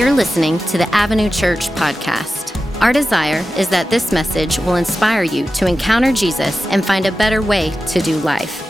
You're listening to the Avenue Church podcast. Our desire is that this message will inspire you to encounter Jesus and find a better way to do life.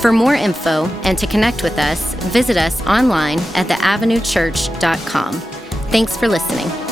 For more info and to connect with us, visit us online at theavenuechurch.com. Thanks for listening.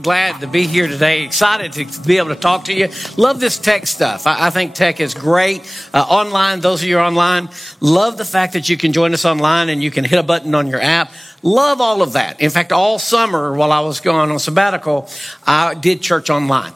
Glad to be here today. Excited to be able to talk to you. Love this tech stuff. I, I think tech is great. Uh, online, those of you online, love the fact that you can join us online and you can hit a button on your app. Love all of that. In fact, all summer while I was going on sabbatical, I did church online.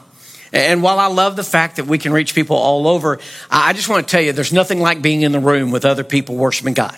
And while I love the fact that we can reach people all over, I just want to tell you there's nothing like being in the room with other people worshiping God.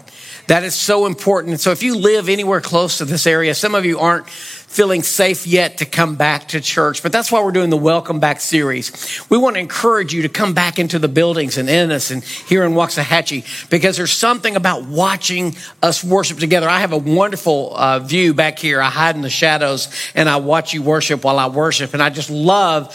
That is so important. So if you live anywhere close to this area, some of you aren't feeling safe yet to come back to church, but that's why we're doing the Welcome Back series. We want to encourage you to come back into the buildings and in Ennis and here in Waxahachie because there's something about watching us worship together. I have a wonderful uh, view back here. I hide in the shadows and I watch you worship while I worship, and I just love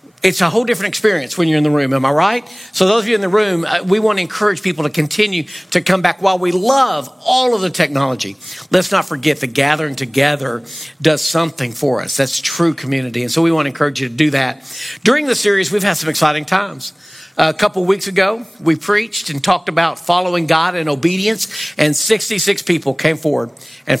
it's a whole different experience when you're in the room. Am I right? So those of you in the room, uh, we want to encourage people to continue to come back while we love all of the technology. Let's not forget the gathering together does something for us. That's true community. And so we want to encourage you to do that. During the series, we've had some exciting times. A couple weeks ago, we preached and talked about following God in obedience, and 66 people came forward and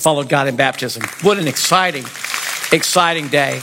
followed God in baptism. What an exciting, exciting day.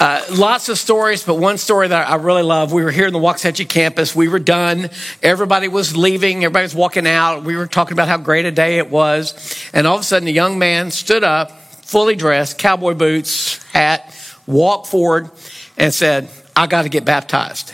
Uh, lots of stories, but one story that I really love. We were here in the Waxahachie campus. We were done. Everybody was leaving. Everybody was walking out. We were talking about how great a day it was. And all of a sudden, a young man stood up, fully dressed, cowboy boots, hat, walked forward, and said, I got to get baptized.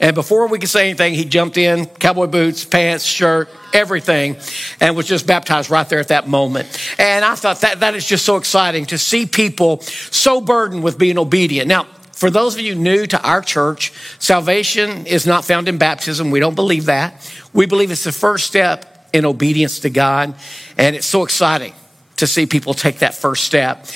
And before we could say anything, he jumped in, cowboy boots, pants, shirt, everything, and was just baptized right there at that moment. And I thought that that is just so exciting to see people so burdened with being obedient. Now, for those of you new to our church, salvation is not found in baptism. We don't believe that. We believe it's the first step in obedience to God, and it's so exciting to see people take that first step.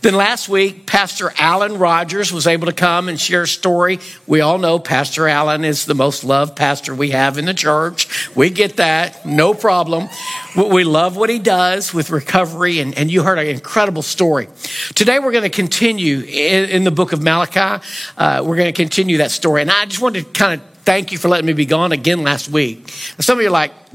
Then last week, Pastor Alan Rogers was able to come and share a story. We all know Pastor Alan is the most loved pastor we have in the church. We get that, no problem. We love what he does with recovery, and, and you heard an incredible story. Today, we're going to continue in, in the book of Malachi. Uh, we're going to continue that story. And I just wanted to kind of thank you for letting me be gone again last week. some of you are like,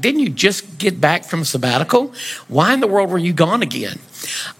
didn't you just get back from sabbatical? Why in the world were you gone again?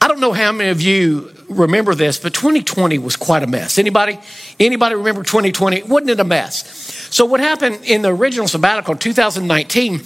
I don't know how many of you remember this, but 2020 was quite a mess. Anybody? Anybody remember 2020? Wasn't it a mess? So what happened in the original sabbatical 2019,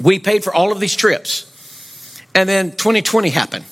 we paid for all of these trips. And then 2020 happened.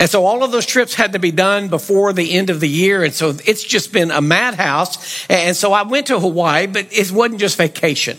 And so all of those trips had to be done before the end of the year. And so it's just been a madhouse. And so I went to Hawaii, but it wasn't just vacation.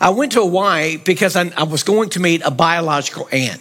I went to Hawaii because I, was going to meet a biological aunt.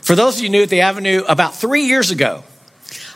For those of you new at the Avenue, about three years ago,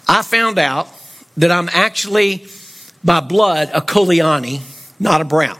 I found out that I'm actually by blood a Coliani, not a Brown.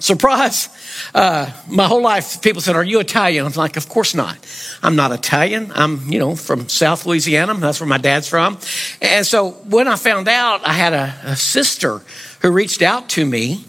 Surprise. Uh, my whole life, people said, Are you Italian? I'm like, Of course not. I'm not Italian. I'm, you know, from South Louisiana. That's where my dad's from. And so when I found out, I had a, a sister who reached out to me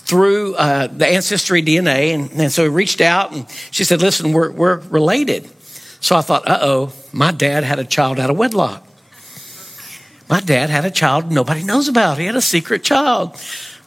through uh, the ancestry DNA. And, and so he reached out and she said, Listen, we're, we're related. So I thought, Uh oh, my dad had a child out of wedlock. My dad had a child nobody knows about. He had a secret child.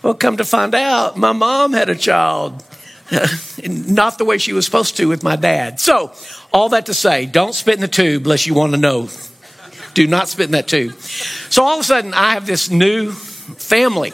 Well, come to find out, my mom had a child. Not the way she was supposed to with my dad. So, all that to say, don't spit in the tube unless you want to know. Do not spit in that tube. So, all of a sudden, I have this new family.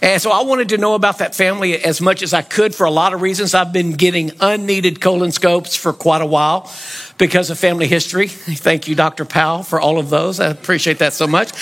And so I wanted to know about that family as much as I could for a lot of reasons. I've been getting unneeded colonoscopes for quite a while because of family history. Thank you, Dr. Powell, for all of those. I appreciate that so much.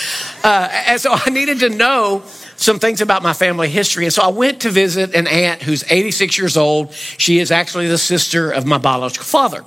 Uh, and so I needed to know some things about my family history. And so I went to visit an aunt who's 86 years old. She is actually the sister of my biological father.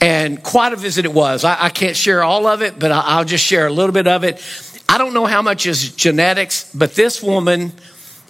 And quite a visit it was. I, I can't share all of it, but I, I'll just share a little bit of it. I don't know how much is genetics, but this woman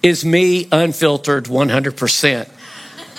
is me unfiltered 100%.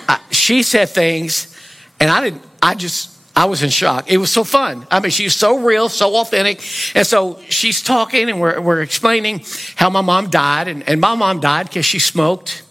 I, she said things, and I didn't, I just, I was in shock. It was so fun. I mean, she's so real, so authentic. And so she's talking and we're, we're explaining how my mom died. And, and my mom died because she smoked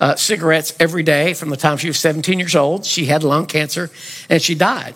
uh, cigarettes every day from the time she was 17 years old. She had lung cancer and she died.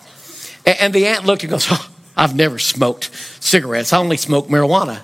And, and the aunt looked and goes, oh, I've never smoked cigarettes, I only smoke marijuana.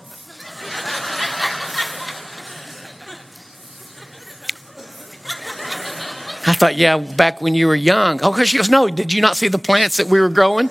I thought, yeah, back when you were young. Oh, because she goes, no, did you not see the plants that we were growing?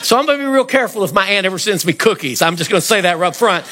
so I'm going to be real careful if my aunt ever sends me cookies. I'm just going to say that right up front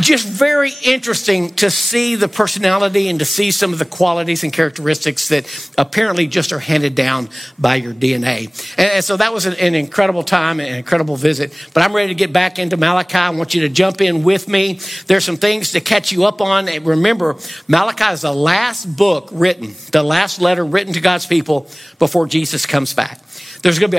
just very interesting to see the personality and to see some of the qualities and characteristics that apparently just are handed down by your DNA. And, so that was an, incredible time, an incredible visit. But I'm ready to get back into Malachi. I want you to jump in with me. There's some things to catch you up on. And remember, Malachi is the last book written, the last letter written to God's people before Jesus comes back. There's going to be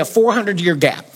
a 400 year gap.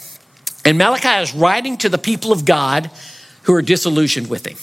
And Malachi is writing to the people of God who are disillusioned with Him.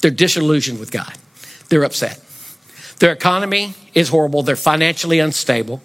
They're disillusioned with God. They're upset. Their economy is horrible. They're financially unstable.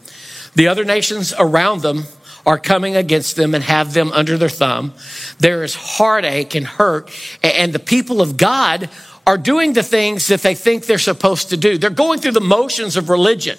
The other nations around them are coming against them and have them under their thumb. There is heartache and hurt. And the people of God are doing the things that they think they're supposed to do. They're going through the motions of religion.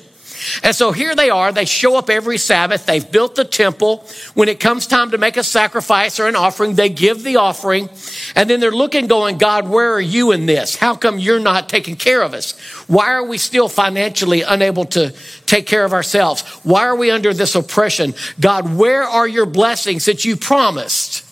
And so here they are. They show up every Sabbath. They've built the temple. When it comes time to make a sacrifice or an offering, they give the offering. And then they're looking, going, God, where are you in this? How come you're not taking care of us? Why are we still financially unable to take care of ourselves? Why are we under this oppression? God, where are your blessings that you promised?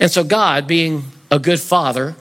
And so God, being a good father,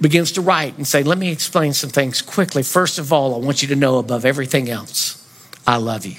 begins to write and say, Let me explain some things quickly. First of all, I want you to know above everything else, I love you.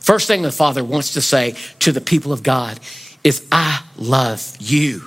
First thing the Father wants to say to the people of God is, I love you.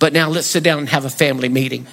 But now let's sit down and have a family meeting.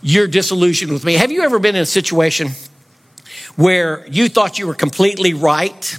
You're disillusioned with me. Have you ever been in a situation where you thought you were completely right,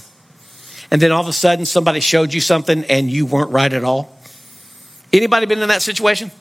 and then all of a sudden somebody showed you something and you weren't right at all? Anybody been in that situation?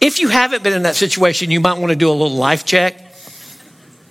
If you haven't been in that situation, you might want to do a little life check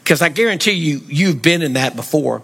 because I guarantee you, you've been in that before.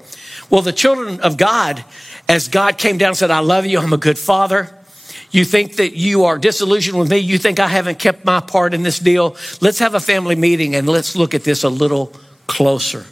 Well, the children of God, as God came down and said, I love you, I'm a good father. You think that you are disillusioned with me. You think I haven't kept my part in this deal. Let's have a family meeting and let's look at this a little closer.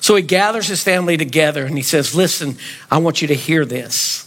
So he gathers his family together and he says, Listen, I want you to hear this.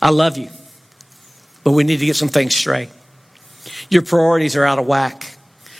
I love you, but we need to get some things straight. Your priorities are out of whack.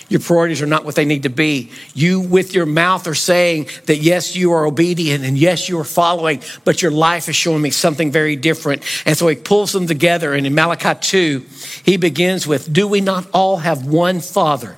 Your priorities are not what they need to be. You, with your mouth, are saying that yes, you are obedient and yes, you are following, but your life is showing me something very different. And so he pulls them together. And in Malachi 2, he begins with Do we not all have one Father?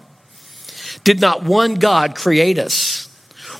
Did not one God create us?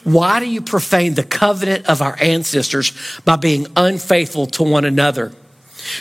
Why do you profane the covenant of our ancestors by being unfaithful to one another?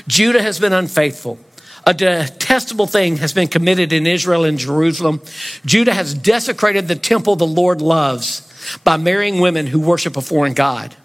Judah has been unfaithful. A detestable thing has been committed in Israel and Jerusalem. Judah has desecrated the temple the Lord loves by marrying women who worship a foreign God.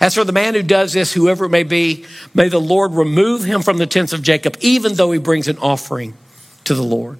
As for the man who does this, whoever it may be, may the Lord remove him from the tents of Jacob, even though he brings an offering to the Lord.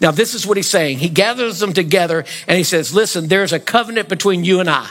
Now, this is what he's saying. He gathers them together and he says, Listen, there's a covenant between you and I.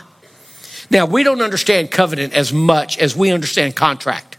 Now, we don't understand covenant as much as we understand contract.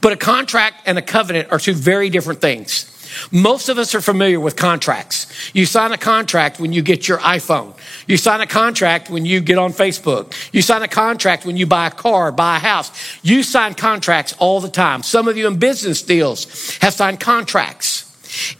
But a contract and a covenant are two very different things. Most of us are familiar with contracts. You sign a contract when you get your iPhone. You sign a contract when you get on Facebook. You sign a contract when you buy a car, buy a house. You sign contracts all the time. Some of you in business deals have signed contracts.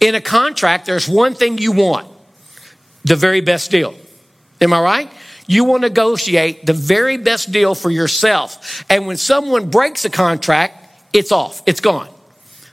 In a contract, there's one thing you want the very best deal. Am I right? You will negotiate the very best deal for yourself. And when someone breaks a contract, it's off, it's gone.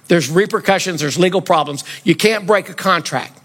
There's repercussions, there's legal problems. You can't break a contract.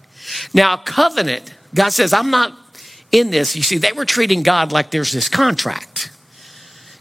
Now, covenant, God says, I'm not in this. You see, they were treating God like there's this contract.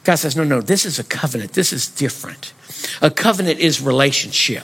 God says, no, no, this is a covenant. This is different. A covenant is relationship.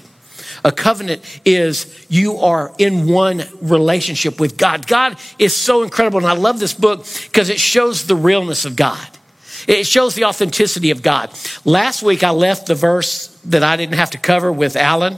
A covenant is you are in one relationship with God. God is so incredible. And I love this book because it shows the realness of God. It shows the authenticity of God. Last week, I left the verse that I didn't have to cover with Alan.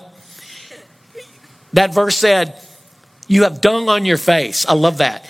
That verse said, You have dung on your face. I love that.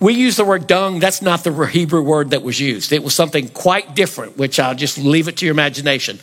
We use the word dung, that's not the Hebrew word that was used. It was something quite different, which I'll just leave it to your imagination.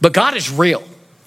But God is real.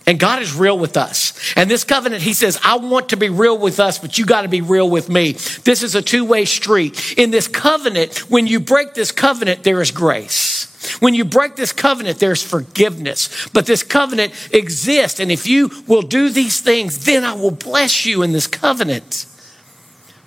And God is real with us. And this covenant, He says, I want to be real with us, but you got to be real with me. This is a two way street. In this covenant, when you break this covenant, there is grace. When you break this covenant, there's forgiveness. But this covenant exists. And if you will do these things, then I will bless you in this covenant.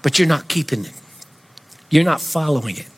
But you're not keeping it, you're not following it.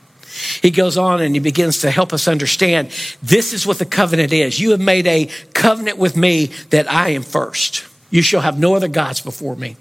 He goes on and he begins to help us understand this is what the covenant is. You have made a covenant with me that I am first. You shall have no other gods before me.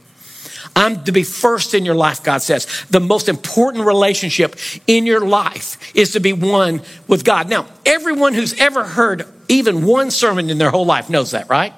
I'm to be first in your life, God says. The most important relationship in your life is to be one with God. Now, everyone who's ever heard even one sermon in their whole life knows that, right?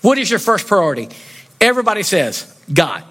What is your first priority? Everybody says, God.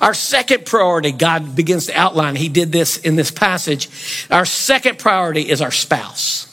Our second priority, God begins to outline, He did this in this passage. Our second priority is our spouse.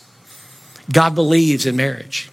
God believes in marriage.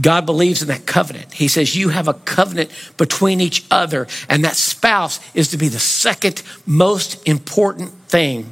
God believes in that covenant. He says you have a covenant between each other, and that spouse is to be the second most important thing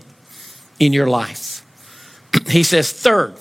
in your life. he says, third,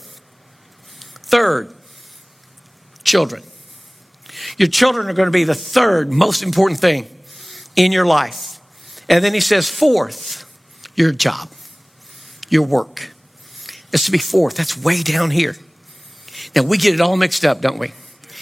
third, children. Your children are going to be the third most important thing in your life. And then he says, fourth, your job, your work. It's to be fourth. That's way down here. Now, we get it all mixed up, don't we?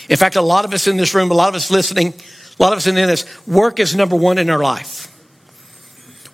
In fact, a lot of us in this room, a lot of us listening, a lot of us in this, work is number one in our life.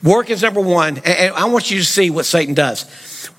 Work is number one. And I want you to see what Satan does.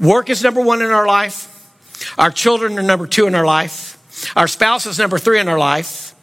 Work is number one in our life. Our children are number two in our life. Our spouse is number three in our life.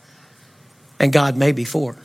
And God may be four.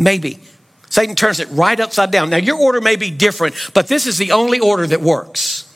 Maybe. Satan turns it right upside down. Now, your order may be different, but this is the only order that works.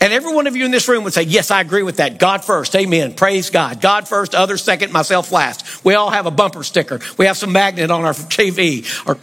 And every one of you in this room would say, Yes, I agree with that. God first. Amen. Praise God. God first, others second, myself last. We all have a bumper sticker. We have some magnet on our TV or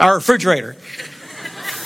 our refrigerator.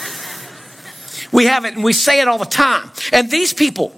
we have it and we say it all the time. And these people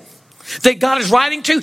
that God is writing to,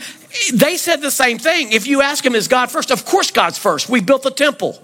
they said the same thing. If you ask them, Is God first? Of course, God's first. We built the temple.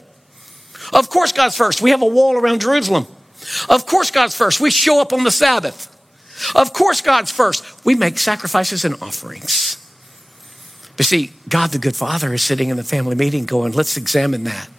Of course, God's first. We have a wall around Jerusalem. Of course, God's first. We show up on the Sabbath. Of course, God's first. We make sacrifices and offerings. But see, God the good Father is sitting in the family meeting going, let's examine that.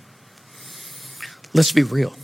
Let's be real.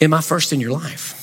Am I first in your life?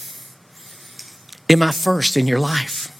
Am I first in your life?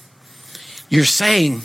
You're saying,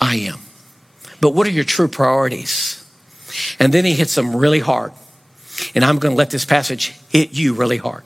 I am. But what are your true priorities? And then he hits them really hard. And I'm going to let this passage hit you really hard.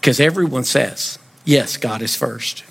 Because everyone says, Yes, God is first.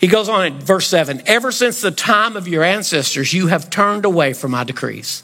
He goes on in verse 7 Ever since the time of your ancestors, you have turned away from my decrees.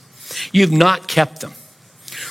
You've not kept them.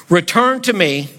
Return to me,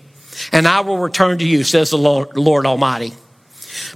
and I will return to you, says the Lord, Lord Almighty.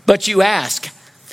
But you ask,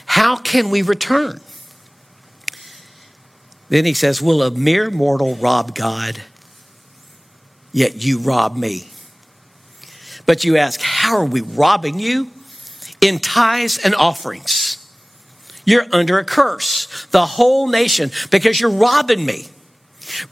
How can we return? Then he says, Will a mere mortal rob God? Yet you rob me. But you ask, How are we robbing you? in tithes and offerings. You're under a curse, the whole nation, because you're robbing me.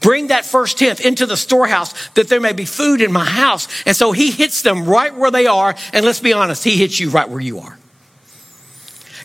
Bring that first tenth into the storehouse that there may be food in my house. And so he hits them right where they are. And let's be honest, he hits you right where you are.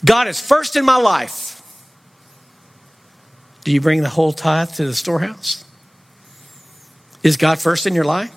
God is first in my life. Do you bring the whole tithe to the storehouse? Is God first in your life?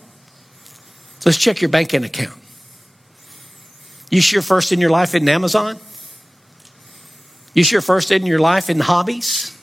Let's check your banking account. You sure first in your life in Amazon? You sure first in your life in hobbies?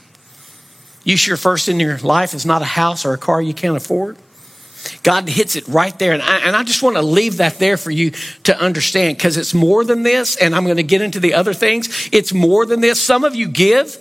You sure first in your life is not a house or a car you can't afford? God hits it right there. And I, and I just want to leave that there for you to understand because it's more than this. And I'm going to get into the other things. It's more than this. Some of you give,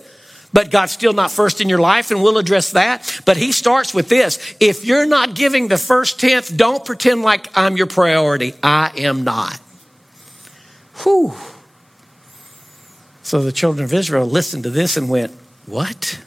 but God's still not first in your life, and we'll address that. But He starts with this if you're not giving the first tenth, don't pretend like I'm your priority. I am not. Whew. So the children of Israel listened to this and went, What?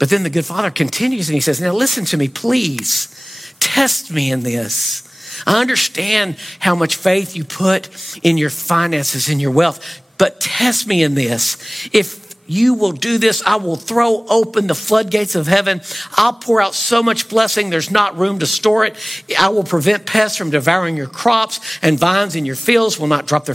But then the good father continues and he says, Now listen to me, please. Test me in this. I understand how much faith you put in your finances, in your wealth, but test me in this. If you will do this. I will throw open the floodgates of heaven. I'll pour out so much blessing, there's not room to store it. I will prevent pests from devouring your crops, and vines in your fields will not drop their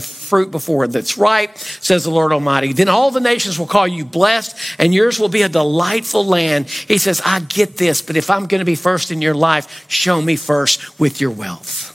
fruit before it's ripe, says the Lord Almighty. Then all the nations will call you blessed, and yours will be a delightful land. He says, I get this, but if I'm going to be first in your life, show me first with your wealth.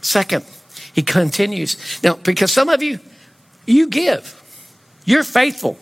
Second, he continues. Now, because some of you, you give. You're faithful.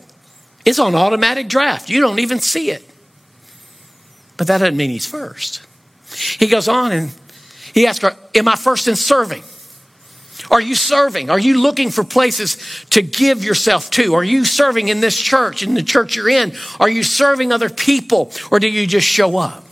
It's on automatic draft. You don't even see it. But that doesn't mean he's first. He goes on and he asks her, Am I first in serving? Are you serving? Are you looking for places to give yourself to? Are you serving in this church, in the church you're in? Are you serving other people or do you just show up?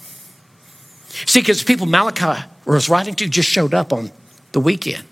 See, because people Malachi was writing to just showed up on the weekend.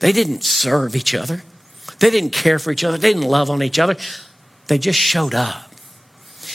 They didn't serve each other, they didn't care for each other, they didn't love on each other. They just showed up.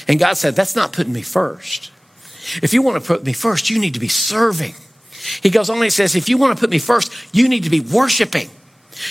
And God said, That's not putting me first. If you want to put me first, you need to be serving. He goes on and he says, If you want to put me first, you need to be worshiping.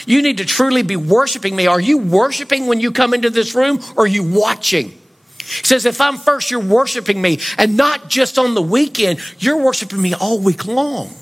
You need to truly be worshiping me. Are you worshiping when you come into this room or are you watching? He says, If I'm first, you're worshiping me. And not just on the weekend, you're worshiping me all week long.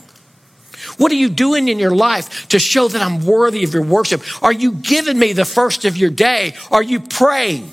What are you doing in your life to show that I'm worthy of your worship? Are you giving me the first of your day? Are you praying?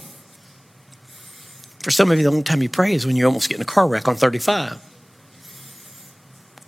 For some of you, the only time you pray is when you almost get in a car wreck on 35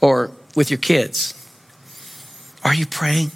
or with your kids. Are you praying?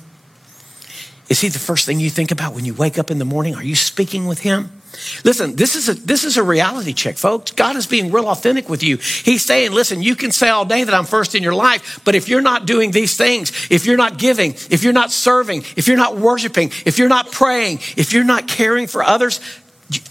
Is he the first thing you think about when you wake up in the morning? Are you speaking with him? Listen, this is a this is a reality check, folks. God is being real authentic with you. He's saying, listen, you can say all day that I'm first in your life, but if you're not doing these things, if you're not giving, if you're not serving, if you're not worshiping, if you're not praying, if you're not caring for others,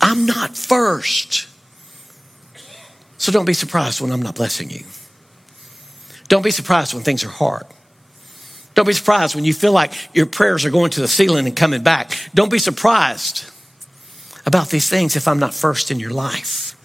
I'm not first. So don't be surprised when I'm not blessing you. Don't be surprised when things are hard. Don't be surprised when you feel like your prayers are going to the ceiling and coming back. Don't be surprised about these things if I'm not first in your life.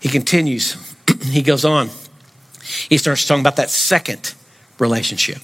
He continues, he goes on. He starts talking about that second relationship.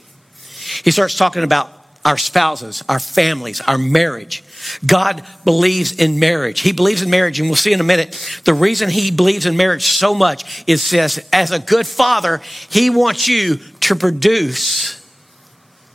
He starts talking about our spouses, our families, our marriage. God believes in marriage. He believes in marriage, and we'll see in a minute. The reason he believes in marriage so much is says, as a good father, he wants you to produce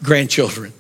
grandchildren,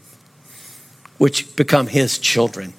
which become his children.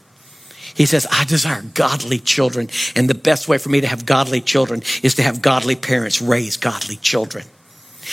He says, I desire godly children. And the best way for me to have godly children is to have godly parents raise godly children.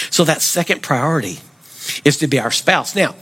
So that second priority is to be our spouse. Now,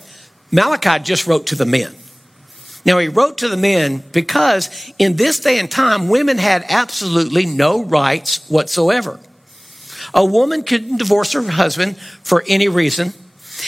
Malachi just wrote to the men. Now, he wrote to the men because in this day and time, women had absolutely no rights whatsoever. A woman couldn't divorce her husband for any reason.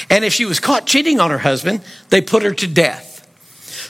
And if she was caught cheating on her husband, they put her to death.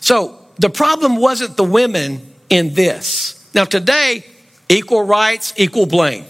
So the problem wasn't the women in this. Now, today, equal rights, equal blame.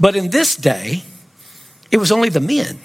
But in this day, it was only the men.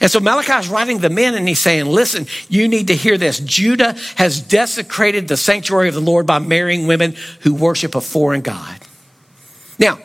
And so Malachi is writing the men and he's saying, listen, you need to hear this. Judah has desecrated the sanctuary of the Lord by marrying women who worship a foreign God. Now,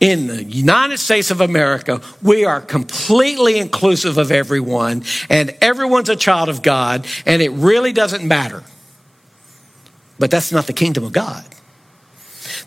in the United States of America, we are completely inclusive of everyone, and everyone's a child of God, and it really doesn't matter. But that's not the kingdom of God.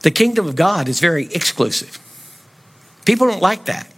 The kingdom of God is very exclusive. People don't like that.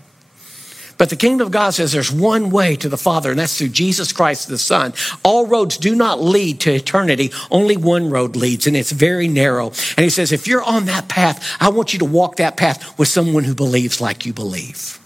But the kingdom of God says there's one way to the Father, and that's through Jesus Christ the Son. All roads do not lead to eternity, only one road leads, and it's very narrow. And he says, if you're on that path, I want you to walk that path with someone who believes like you believe.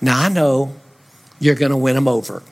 Now, I know you're going to win them over.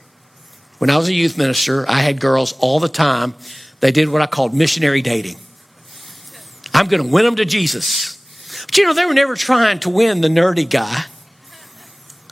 When I was a youth minister, I had girls all the time. They did what I called missionary dating. I'm going to win them to Jesus. But you know, they were never trying to win the nerdy guy.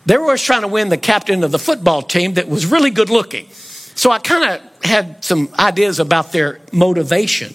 They were always trying to win the captain of the football team that was really good looking. So I kind of had some ideas about their motivation.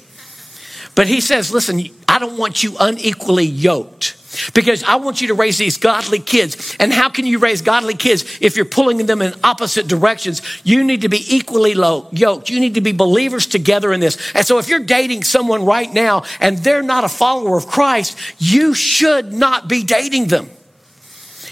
But he says, listen, I don't want you unequally yoked because I want you to raise these godly kids. And how can you raise godly kids if you're pulling them in opposite directions? You need to be equally yoked. You need to be believers together in this. And so if you're dating someone right now and they're not a follower of Christ, you should not be dating them.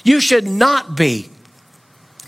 You should not be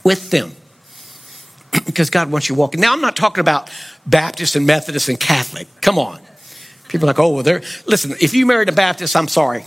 with them because God wants you walking. Now, I'm not talking about Baptist and Methodist and Catholic. Come on. People are like, oh, well, they're, listen, if you married a Baptist, I'm sorry.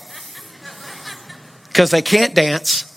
Because they can't dance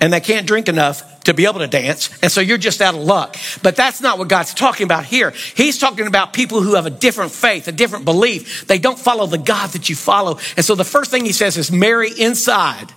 and they can't drink enough to be able to dance. And so you're just out of luck. But that's not what God's talking about here. He's talking about people who have a different faith, a different belief. They don't follow the God that you follow. And so the first thing he says is marry inside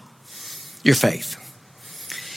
your faith.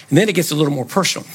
And then it gets a little more personal.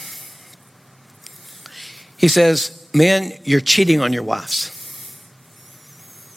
He says, Men, you're cheating on your wives.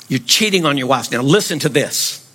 You're cheating on your wives. Now, listen to this.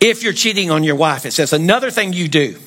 If you're cheating on your wife, it says another thing you do.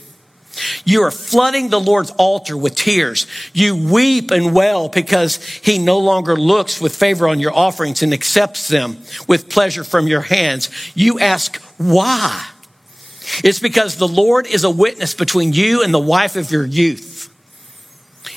You are flooding the Lord's altar with tears. You weep and wail because he no longer looks with favor on your offerings and accepts them with pleasure from your hands. You ask, why? It's because the Lord is a witness between you and the wife of your youth.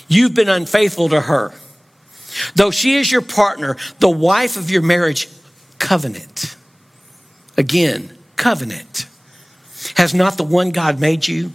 You've been unfaithful to her. Though she is your partner, the wife of your marriage covenant. Again, covenant. Has not the one God made you?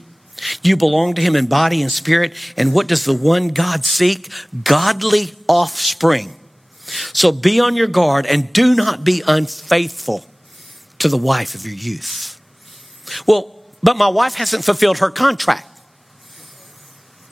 You belong to him in body and spirit. And what does the one God seek? Godly offspring. So be on your guard and do not be unfaithful to the wife of your youth. Well, but my wife hasn't fulfilled her contract.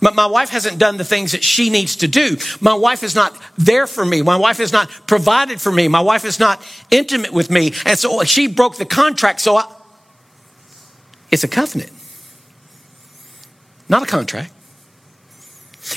But my wife hasn't done the things that she needs to do. My wife is not there for me. My wife is not provided for me. My wife is not intimate with me. And so she broke the contract. So I, it's a covenant not a contract.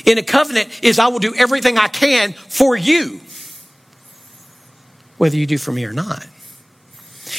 In a covenant is I will do everything I can for you, whether you do for me or not.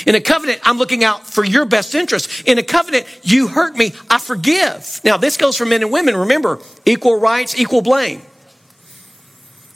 In a covenant, I'm looking out for your best interest. In a covenant, you hurt me, I forgive. Now, this goes for men and women. Remember, equal rights, equal blame.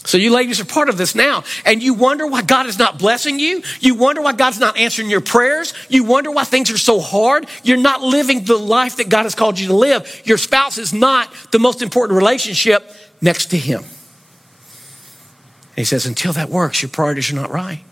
So you ladies are part of this now. And you wonder why God is not blessing you. You wonder why God's not answering your prayers. You wonder why things are so hard. You're not living the life that God has called you to live. Your spouse is not the most important relationship next to Him. And he says, until that works, your priorities are not right.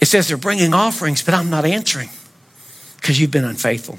It says they're bringing offerings, but I'm not answering because you've been unfaithful.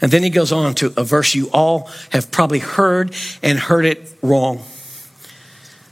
And then he goes on to a verse you all have probably heard and heard it wrong.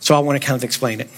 So I want to kind of explain it.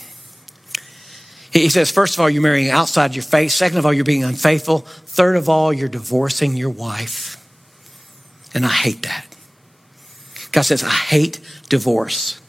He says, first of all, you're marrying outside your faith. Second of all, you're being unfaithful. Third of all, you're divorcing your wife. And I hate that. God says, I hate divorce.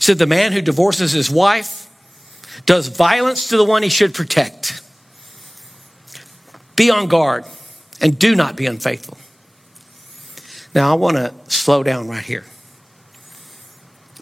So the man who divorces his wife does violence to the one he should protect. Be on guard and do not be unfaithful. Now, I want to slow down right here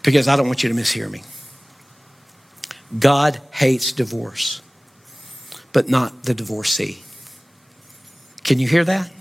because I don't want you to mishear me. God hates divorce, but not the divorcee. Can you hear that?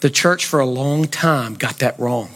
The church for a long time got that wrong.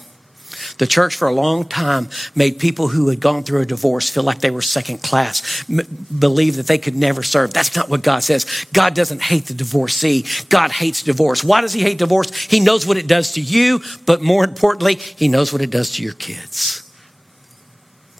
The church for a long time made people who had gone through a divorce feel like they were second class, m- believe that they could never serve. That's not what God says. God doesn't hate the divorcee. God hates divorce. Why does he hate divorce? He knows what it does to you, but more importantly, he knows what it does to your kids.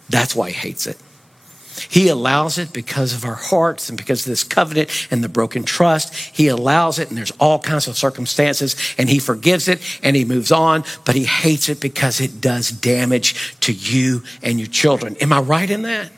That's why he hates it. He allows it because of our hearts and because of this covenant and the broken trust. He allows it, and there's all kinds of circumstances, and He forgives it and He moves on, but He hates it because it does damage to you and your children. Am I right in that?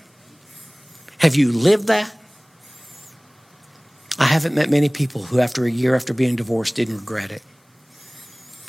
Have you lived that? I haven't met many people who, after a year after being divorced, didn't regret it.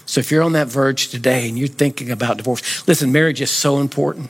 So if you're on that verge today and you're thinking about divorce, listen, marriage is so important.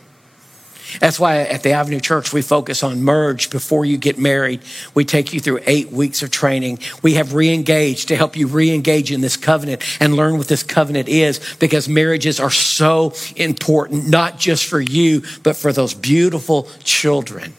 That's why at the Avenue Church, we focus on merge before you get married. We take you through eight weeks of training. We have re-engaged to help you re-engage in this covenant and learn what this covenant is because marriages are so important, not just for you, but for those beautiful children.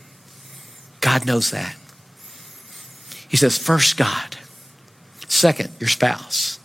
God knows that. He says, first God, second, your spouse,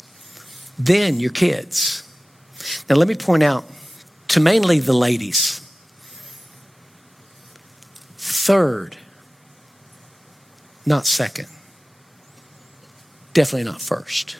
then your kids. Now, let me point out to mainly the ladies third, not second. Definitely not first.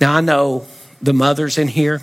Now, I know the mothers in here,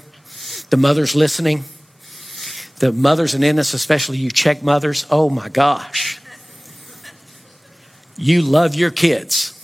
the mothers listening, the mothers and in especially you check mothers, oh my gosh. You love your kids.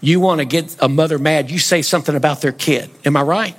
You want to get a mother mad, you say something about their kid. Am I right?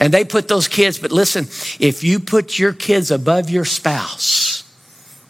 And they put those kids, but listen, if you put your kids above your spouse,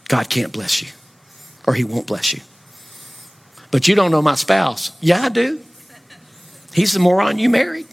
God can't bless you or he won't bless you. But you don't know my spouse. Yeah, I do. He's the moron you married.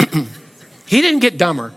he didn't get dumber.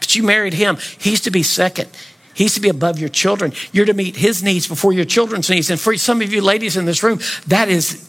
But you married him. He's to be second. He's to be above your children. You're to meet his needs before your children's needs. And for some of you ladies in this room, that is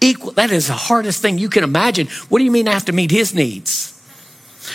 equal. That is the hardest thing you can imagine. What do you mean I have to meet his needs?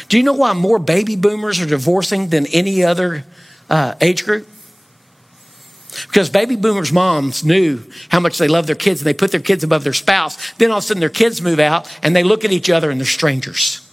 Do you know why more baby boomers are divorcing than any other uh, age group? Because baby boomers' moms knew how much they love their kids and they put their kids above their spouse. Then all of a sudden their kids move out and they look at each other and they're strangers.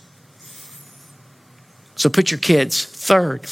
So put your kids third.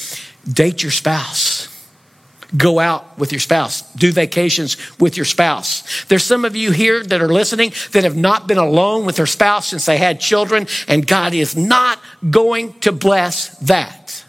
Date your spouse. Go out with your spouse. Do vacations with your spouse. There's some of you here that are listening that have not been alone with their spouse since they had children, and God is not going to bless that.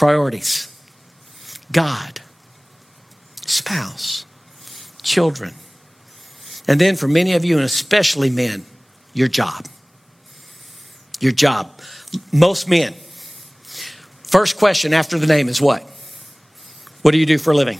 Priorities God, spouse, children. And then for many of you, and especially men, your job. Your job. Most men, first question after the name is what? What do you do for a living?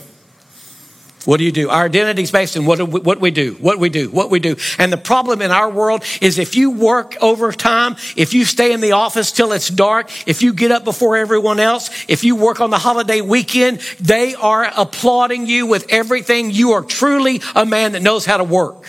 What do you do? Our identity is based on what, we, what we do, what we do, what we do. And the problem in our world is if you work overtime, if you stay in the office till it's dark, if you get up before everyone else, if you work on the holiday weekend, they are applauding you with everything. You are truly a man that knows how to work.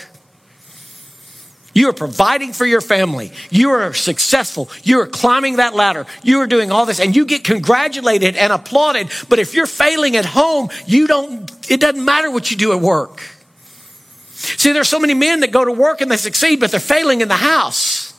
You are providing for your family. You are successful. You are climbing that ladder. You are doing all this and you get congratulated and applauded. But if you're failing at home, you don't, it doesn't matter what you do at work. See, there's so many men that go to work and they succeed, but they're failing in the house.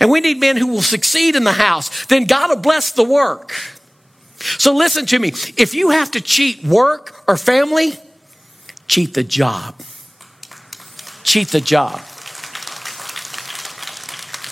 And we need men who will succeed in the house. Then God will bless the work. So listen to me. If you have to cheat work or family, cheat the job. Cheat the job.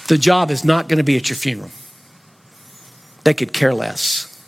The job is not going to be at your funeral. They could care less.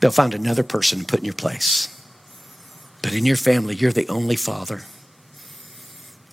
They'll find another person to put in your place. But in your family, you're the only father.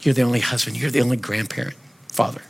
You're the only husband. You're the only grandparent, father.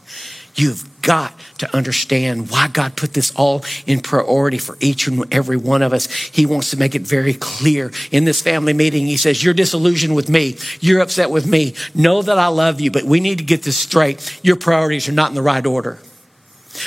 You've got to understand why God put this all in priority for each and every one of us. He wants to make it very clear in this family meeting. He says, You're disillusioned with me. You're upset with me. Know that I love you, but we need to get this straight. Your priorities are not in the right order.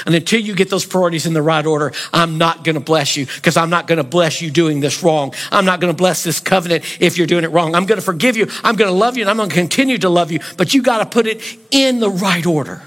And until you get those priorities in the right order, I'm not going to bless you because I'm not going to bless you doing this wrong. I'm not going to bless this covenant if you're doing it wrong. I'm going to forgive you. I'm going to love you and I'm going to continue to love you, but you got to put it in the right order.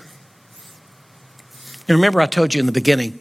And remember, I told you in the beginning,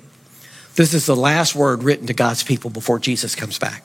this is the last word written to God's people before Jesus comes back.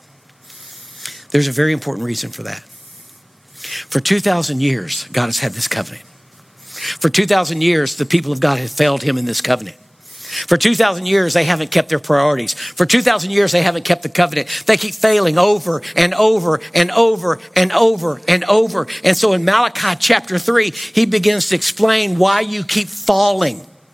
There's a very important reason for that. For 2,000 years, God has had this covenant. For 2,000 years, the people of God have failed him in this covenant. For 2,000 years, they haven't kept their priorities. For 2,000 years, they haven't kept the covenant. They keep failing over and over and over and over and over. And so in Malachi chapter 3, he begins to explain why you keep falling.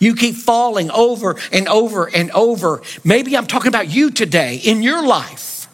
You keep falling over and over and over. Maybe I'm talking about you today in your life.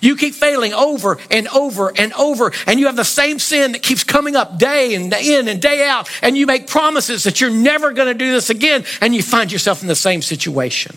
You keep failing over and over and over, and you have the same sin that keeps coming up day and in and day out, and you make promises that you're never going to do this again, and you find yourself in the same situation.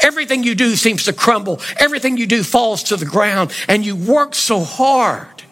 Everything you do seems to crumble, everything you do falls to the ground, and you work so hard.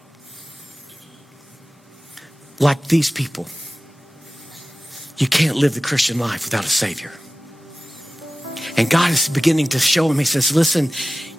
Like these people. You can't live the Christian life without a Savior. And God is beginning to show him, He says, Listen,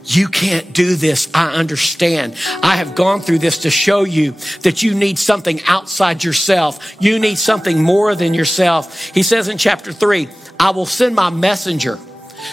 you can't do this. I understand. I have gone through this to show you that you need something outside yourself. You need something more than yourself. He says in chapter three, I will send my messenger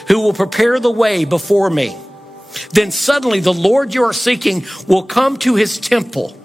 who will prepare the way before me. Then suddenly the Lord you are seeking will come to his temple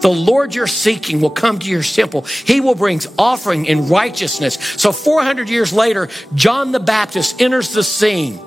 the Lord you're seeking will come to your temple. He will bring offering in righteousness. So 400 years later, John the Baptist enters the scene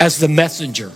as the messenger.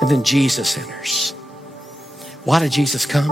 And then Jesus enters. Why did Jesus come?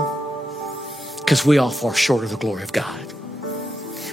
Because we all fall short of the glory of God.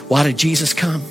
Why did Jesus come?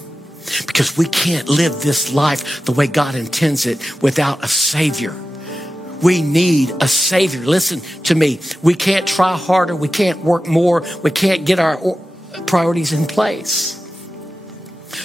Because we can't live this life the way God intends it without a Savior. We need a Savior. Listen to me. We can't try harder. We can't work more. We can't get our priorities in place.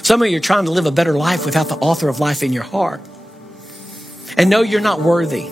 Some of you are trying to live a better life without the author of life in your heart. And know you're not worthy.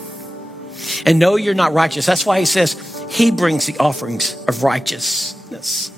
And know you're not righteous. That's why he says he brings the offerings of righteousness.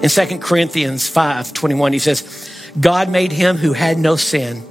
In 2 Corinthians 5 21, he says, God made him who had no sin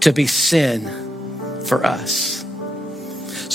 to be sin for us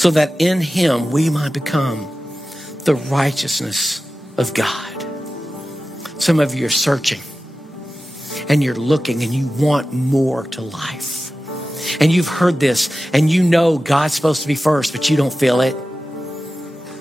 so that in him we might become the righteousness of God. Some of you are searching and you're looking and you want more to life. and you've heard this and you know God's supposed to be first, but you don't feel it.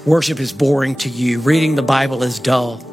Worship is boring to you. Reading the Bible is dull.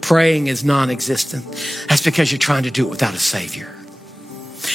Praying is non existent. That's because you're trying to do it without a Savior.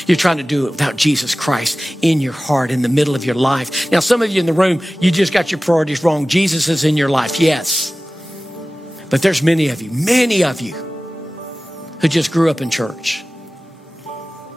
You're trying to do it without Jesus Christ in your heart, in the middle of your life. Now, some of you in the room, you just got your priorities wrong. Jesus is in your life, yes. But there's many of you, many of you who just grew up in church.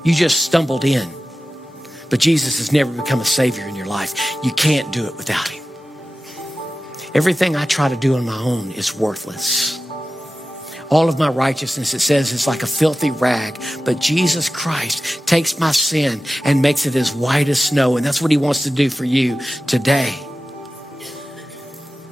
You just stumbled in. But Jesus has never become a Savior in your life. You can't do it without Him. Everything I try to do on my own is worthless. All of my righteousness, it says, is like a filthy rag. But Jesus Christ takes my sin and makes it as white as snow. And that's what he wants to do for you today.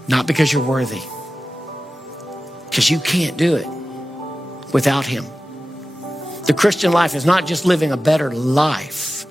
Not because you're worthy, because you can't do it without him. The Christian life is not just living a better life,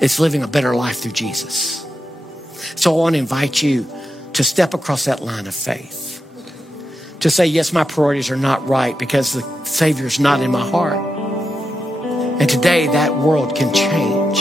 it's living a better life through Jesus. So I want to invite you to step across that line of faith. To say, yes, my priorities are not right because the Savior's not in my heart. And today that world can change.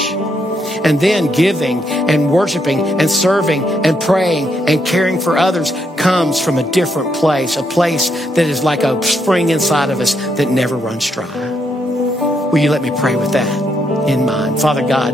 And then giving and worshiping and serving and praying and caring for others comes from a different place, a place that is like a spring inside of us that never runs dry. Will you let me pray with that in mind? Father God,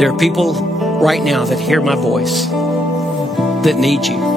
there are people right now that hear my voice that need you.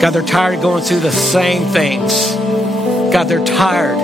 God, they're tired of going through the same things. God, they're tired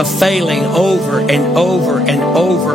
of failing over and over and over.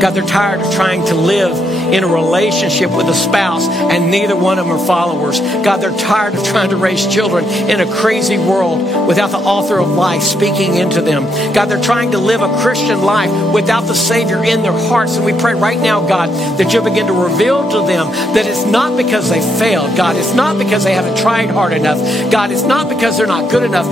God, they're tired of trying to live in a relationship with a spouse and neither one of them are followers. God, they're tired of trying to raise children in a crazy world without the author of life speaking into them. God, they're trying to live a Christian life without the Savior in their hearts. And we pray right now, God, that you'll begin to reveal to them that it's not because they failed, God. It's not because they haven't tried hard enough. God, it's not because they're not good enough.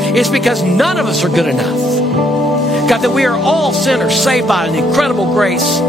It's because none of us are good enough. God, that we are all sinners saved by an incredible grace.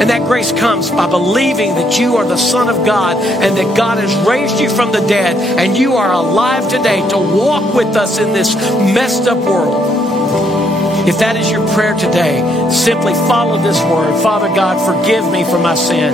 And that grace comes by believing that you are the Son of God and that God has raised you from the dead and you are alive today to walk with us in this messed up world. If that is your prayer today, simply follow this word. Father God, forgive me for my sin.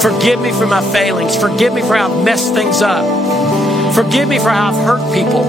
Forgive me for my failings. Forgive me for how I've messed things up. Forgive me for how I've hurt people.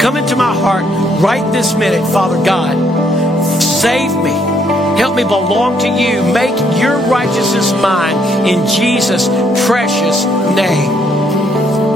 Come into my heart right this minute, Father God. Save me. Help me belong to you. Make your righteousness mine in Jesus' precious name.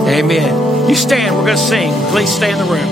Amen. You stand. We're going to sing. Please stay in the room.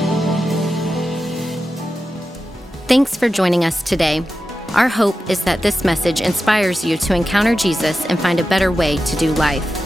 Thanks for joining us today. Our hope is that this message inspires you to encounter Jesus and find a better way to do life.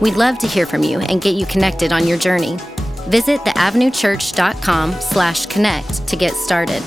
We'd love to hear from you and get you connected on your journey. Visit theavenuechurch.com slash connect to get started.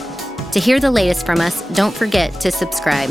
To hear the latest from us, don't forget to subscribe.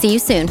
See you soon.